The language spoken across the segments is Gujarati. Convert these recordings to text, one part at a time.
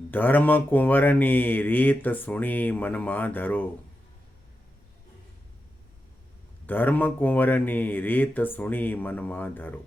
ધર્મ કુંવરની રીત સુણી મનમાં ધરો. ધર્મ કુંવરની રીત સુણી મનમાં ધરો.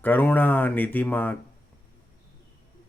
કરુણા નિધિમાં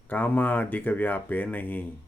કામાધિક વ્યાપે નહીં.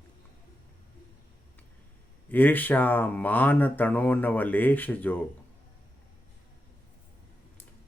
ઈર્ષા માન તણો નવલેશ જો.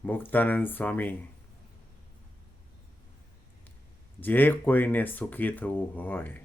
મુક્તાનંદ સ્વામી જે કોઈને સુખી થવું હોય,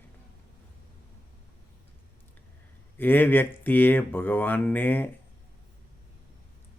એ વ્યક્તિએ ભગવાનને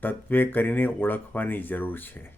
તત્વે કરીને ઓળખવાની જરૂર છે.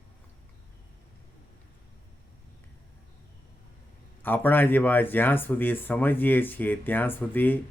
આપણા જેવા જ્યાં સુધી સમજીએ છીએ, ત્યાં સુધી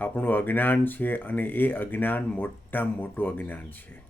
આપણું અજ્ઞાન છે અને એ અજ્ઞાન મોટામાં મોટું અજ્ઞાન છે.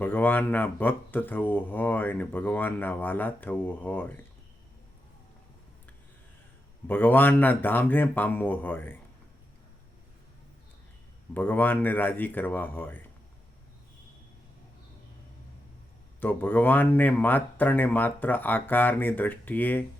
ભગવાનના ભક્ત થવું હોય ને ભગવાનના વાલા થવું હોય. ભગવાનના ધામને પામવું હોય. ભગવાનને રાજી કરવા હોય. તો ભગવાનને માત્ર ને માત્ર આકારની દ્રષ્ટિએ,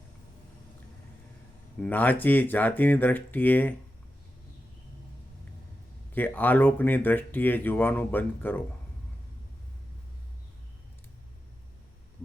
નાચી જાતિની દ્રષ્ટિએ કે આલોકની દ્રષ્ટિએ જોવાનું બંધ કરો.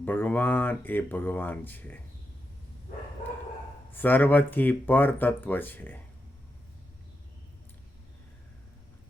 ભગવાન એ ભગવાન છે. સર્વથી પર તત્વ છે.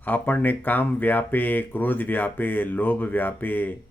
આપણને કામ વ્યાપે, ક્રોધ વ્યાપે, લોભ વ્યાપે,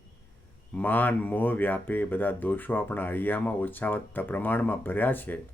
માન, મોહ વ્યાપે, બધા દોષો આપણા હૈયામાં ઓછા વધતા પ્રમાણમાં ભર્યા છે.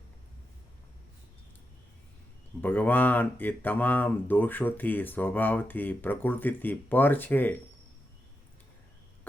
ભગવાન એ તમામ દોષોથી, સ્વભાવથી, પ્રકૃતિથી પર છે.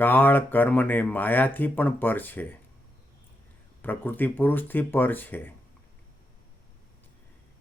કાળ કર્મ ને માયાથી પણ પર છે. પ્રકૃતિ પુરુષથી પર છે.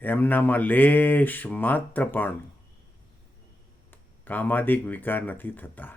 એમનામાં લેશ માત્ર પણ કામાદિક વિકાર નથી થતા.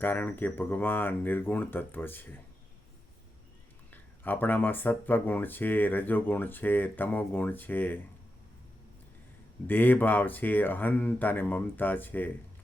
કારણ કે ભગવાન નિર્ગુણ તત્વ છે. આપણામાં સત્વગુણ છે, રજોગુણ છે, તમોગુણ છે. દેહભાવ છે, અહંતા ને મમતા છે.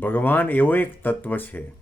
ભગવાન એવો એક તત્વ છે,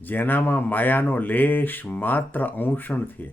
જેનામાં માયાનો લેશ માત્ર અંશ નથી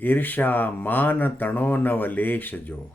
ઈર્ષા માન તણો નવ લેશ જો.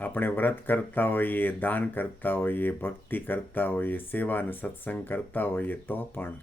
આપણે વ્રત કરતા હોઈએ, દાન કરતા હોઈએ, ભક્તિ કરતા હોઈએ, સેવા અને સત્સંગ કરતા હોઈએ તો પણ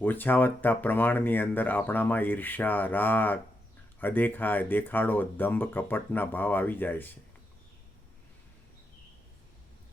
ઓછા વધતા પ્રમાણની અંદર આપણામાં ઈર્ષા રાગ અદેખાય, દેખાડો, દંભ કપટના ભાવ આવી જાય છે.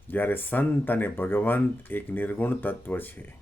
જ્યારે સંત અને ભગવંત એક નિર્ગુણ તત્વ છે.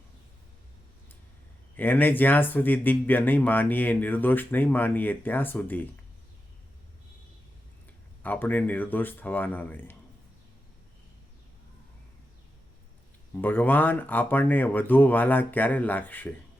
એને જ્યાં સુધી દિવ્ય નહીં માનીએ, નિર્દોષ નહીં માનીએ, ત્યાં સુધી આપણે નિર્દોષ થવાના નહીં. ભગવાન આપણને વધુ વાલા ક્યારે લાગશે?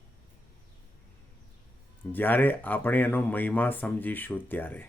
જ્યારે આપણે એનો મહિમા સમજીશું ત્યારે.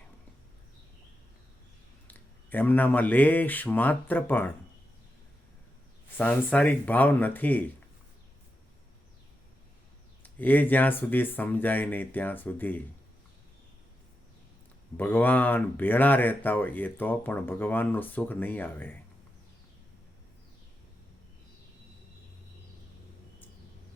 એમનામાં લેશ માત્ર પણ સાંસારિક ભાવ નથી. એ જ્યાં સુધી સમજાય નહીં ત્યાં સુધી ભગવાન ભેળા રહેતા હોય એ તો પણ ભગવાનનું સુખ નહીં આવે.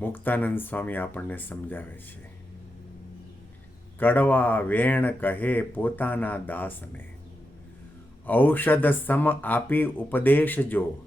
મુક્તાનંદ સ્વામી આપણને સમજાવે છે. કડવા વેણ કહે પોતાના દાસને. ઔષધ સમ આપી ઉપદેશ જો.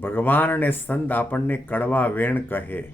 ભગવાન અને સંત આપણને કડવા વેણ કહે.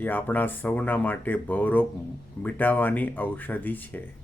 એ આપણા સૌના માટે ભવરોગ મિટાવવાની ઔષધિ છે.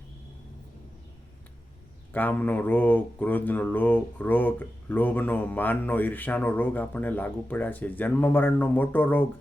કામનો રોગ, ક્રોધનો લોભ રોગ, લોભનો, માનનો ઈર્ષાનો રોગ આપણને લાગુ પડ્યા છે. જન્મ મરણનો મોટો રોગ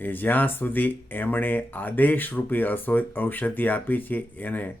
એ જ્યાં સુધી એમણે આદેશરૂપી ઔષધિ આપી છે, એને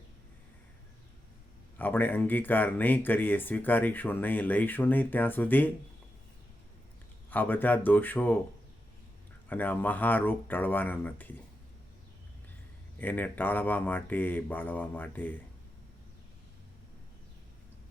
આપણે અંગીકાર નહીં કરીએ, સ્વીકારીશું નહીં, લઈશું નહીં, ત્યાં સુધી આ બધા દોષો અને આ મહારોગ ટળવાના નથી. એને ટાળવા માટે, બાળવા માટે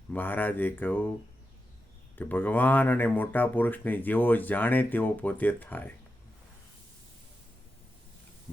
મહારાજે કહ્યું કે ભગવાન અને મોટા પુરુષને જેવો જાણે તેવો પોતે થાય.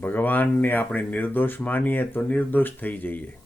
ભગવાનને આપણે નિર્દોષ માનીએ તો નિર્દોષ થઈ જઈએ.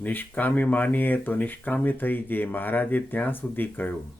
નિષ્કામી માનીએ તો નિષ્કામી થઈ જઈએ. મહારાજે ત્યાં સુધી કહ્યું,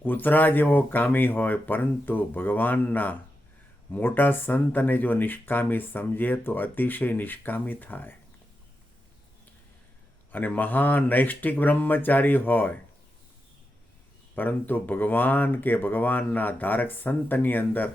કૂતરા જેવો કામી હોય, પરંતુ ભગવાનના મોટા સંતને જો નિષ્કામી સમજે તો અતિશય નિષ્કામી થાય. અને મહાન નૈષ્ટિક બ્રહ્મચારી હોય, પરંતુ ભગવાન કે ભગવાનના ધારક સંતની અંદર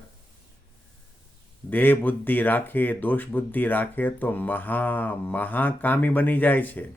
દેહ બુદ્ધિ રાખે, દોષ બુદ્ધિ રાખે તો મહા, મહાકામી બની જાય છે.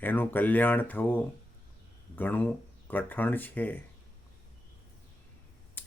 એનું કલ્યાણ થવું ઘણું કઠણ છે.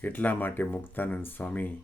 એટલા માટે મુક્તાનંદ સ્વામી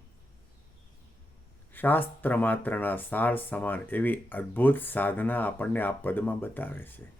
શાસ્ત્ર માત્રના સાર સમાન એવી અદ્ભુત સાધના આપણને આ પદમાં બતાવે છે.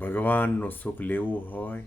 ભગવાનનું સુખ લેવું હોય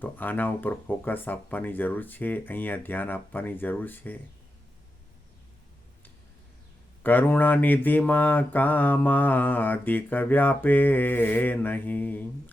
તો આના ઉપર ફોકસ આપવાની જરૂર છે, અહીંયા ધ્યાન આપવાની જરૂર છે. કરુણા નિધિમાં અધિક વ્યાપે નહીં.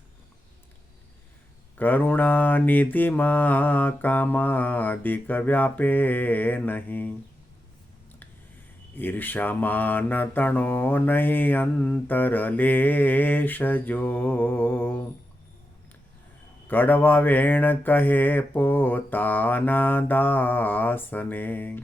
કરુણા નિધિમાં કામાદિક વ્યાપે નહીં. ઈર્ષામાન તણો નહીં, અંતર જો કડવા વેણ કહે પોતાના દાસને.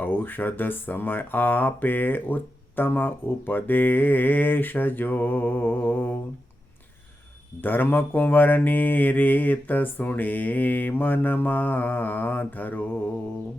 ઔષધ સમય આપે ઉત્તમ ઉપદેશ જો. ધર્મકુંવરની રીત સુણી મનમાં ધરો.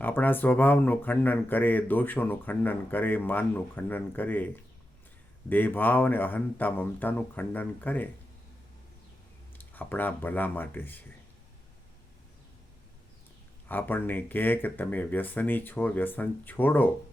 આપણા સ્વભાવનું ખંડન કરે, દોષોનું ખંડન કરે, માનનું ખંડન કરે. દેહભાવ અને અહંતા મમતાનું ખંડન કરે, આપણા ભલા માટે છે. આપણને કહે કે તમે વ્યસની છો, વ્યસન છોડો.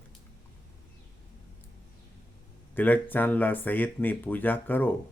તિલક ચાંદલા સહિતની પૂજા કરો.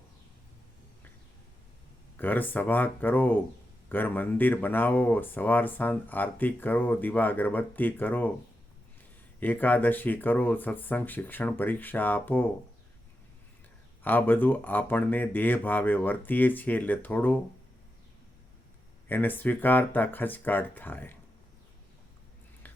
ઘર સભા કરો, ઘર મંદિર બનાવો, સવાર સાંજ આરતી કરો, દીવા અગરબત્તી કરો, એકાદશી કરો, સત્સંગ શિક્ષણ પરીક્ષા આપો. આ બધું આપણને દેહ ભાવે વર્તીએ છીએ એટલે થોડું એને સ્વીકારતા ખચકાટ થાય.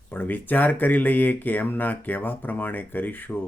પણ વિચાર કરી લઈએ કે એમના કહેવા પ્રમાણે કરીશું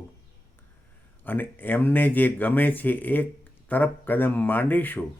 અને એમને જે ગમે છે એક તરફ કદમ માંડીશું,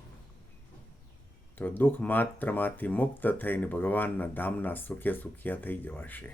તો દુઃખ માત્રમાંથી મુક્ત થઈને ભગવાનના ધામના સુખે સુખિયા થઈ જવાશે.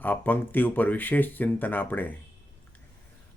આ પંક્તિ ઉપર વિશેષ ચિંતન આપણે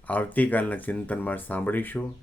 આવતીકાલના ચિંતનમાં સાંભળીશું.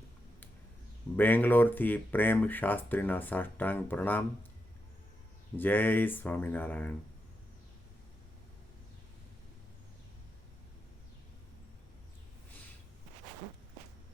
બેંગ્લોરથી પ્રેમ શાસ્ત્રીના સાષ્ટાંગ પ્રણામ. જય સ્વામિનારાયણ.